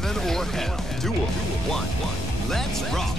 Heaven or hell. Duel. One. Let's rock.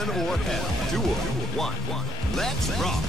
Heaven or hell. Duel. One. Let's rock.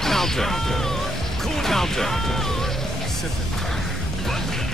Counter. Counter.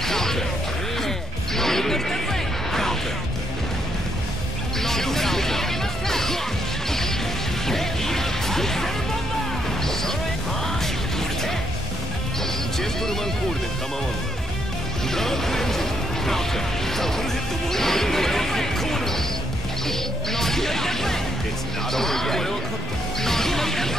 Counter. Counter. ジ構わぬダークエンジンダークダーったジンン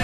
ー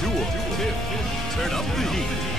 duel. Turn up the heat.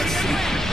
It's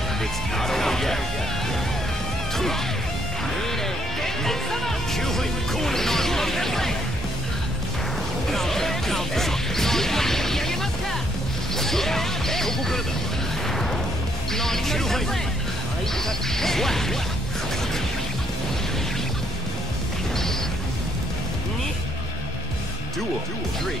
Duel. Three.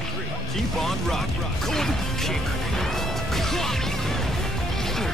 Keep on rocking. Kick.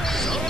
Not over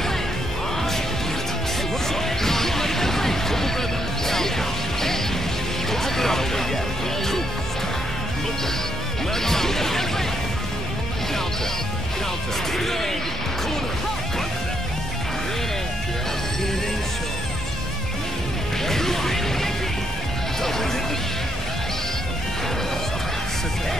yet.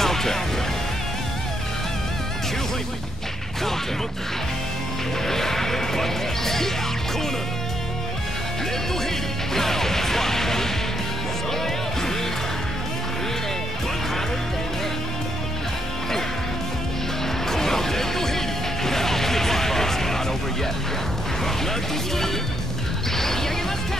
Counter. Counter. Counter. Corner. Left heel. It's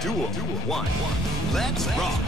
Dual duel, duel one. Let's rock.